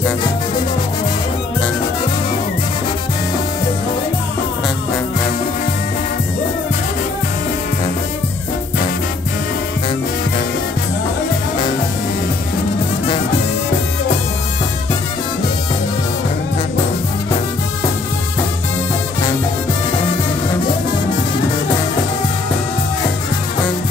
Christmas.